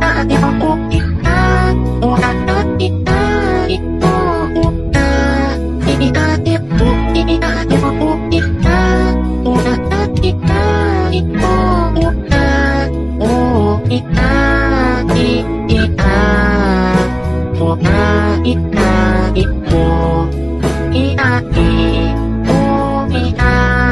ไม่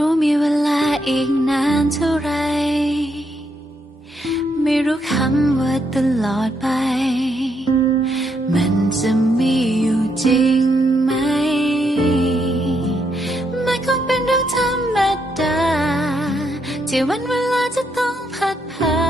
รู้มีเวลาอีกนานเท่าไร ไม่รู้คำว่าตลอดไป มันจะมีอยู่จริงไหม มันคงเป็นเรื่องธรรมดา ที่วันเวลาจะต้องพัดพา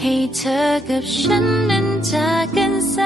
ให้เธอกับฉันนั้นจากกันแส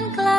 นไกล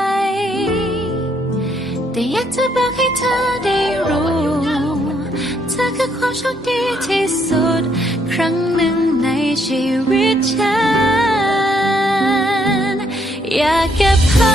แต่อยากจะบอกให้เธอได้รู้ ธอคือความโชคดีที่สุด ครั้งหนึ่งในชีวิตฉัน อยากเก็บภาพ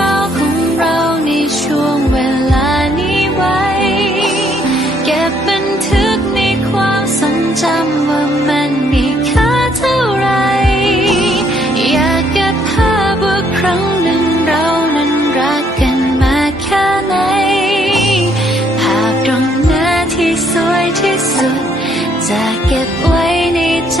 เก็บไว้ในใจ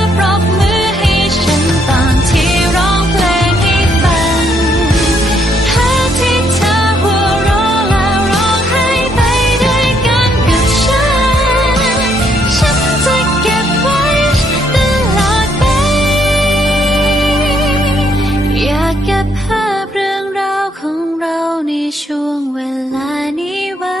ช่วงเวลานี้ไว้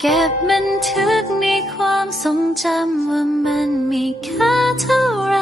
เก็บบันทึกในความทรงจำว่ามันมีค่าเท่าไร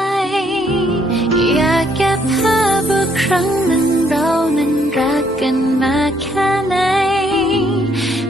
อยากเก็บภาพว่าครั้งนึ่งเรานั้นรักกันมาแค่ไหน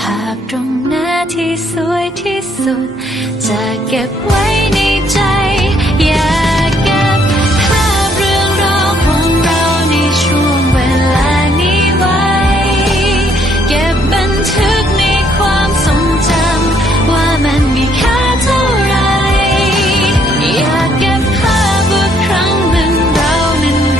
ภาพตรงหน้าที่สวยที่สุด จะเก็บไว้ในใจ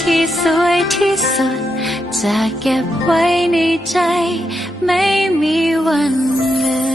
ที่สวยที่สุด จะเก็บไว้ในใจ ไม่มีวันลืม